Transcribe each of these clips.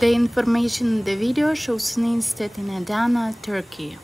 The information in the video shows an instead in Adana, Turkey.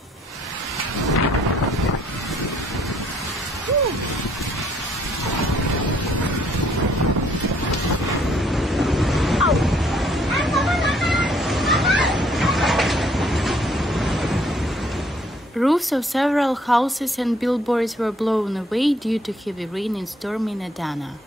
Roofs of several houses and billboards were blown away due to heavy rain and storm in Adana.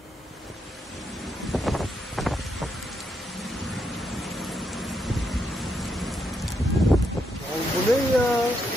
Ya?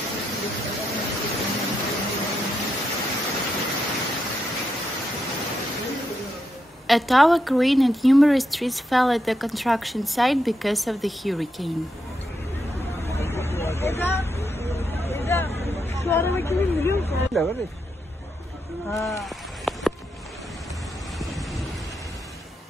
A tower crane and numerous trees fell at the construction site because of the hurricane.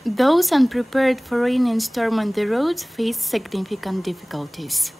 Those unprepared for rain and storm on the roads faced significant difficulties.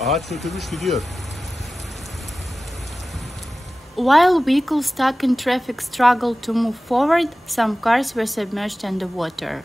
Ağaç sökülmüş gidiyor. While vehicles stuck in traffic struggled to move forward, some cars were submerged underwater.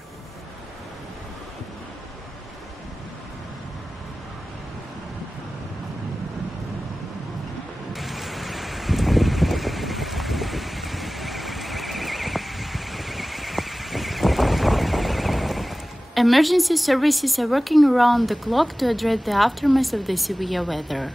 Emergency services are working around the clock to address the aftermath of the severe weather.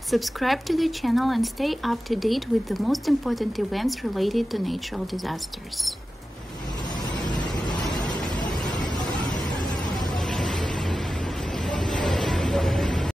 Subscribe to the channel and stay up to date with the most important events related to natural disasters.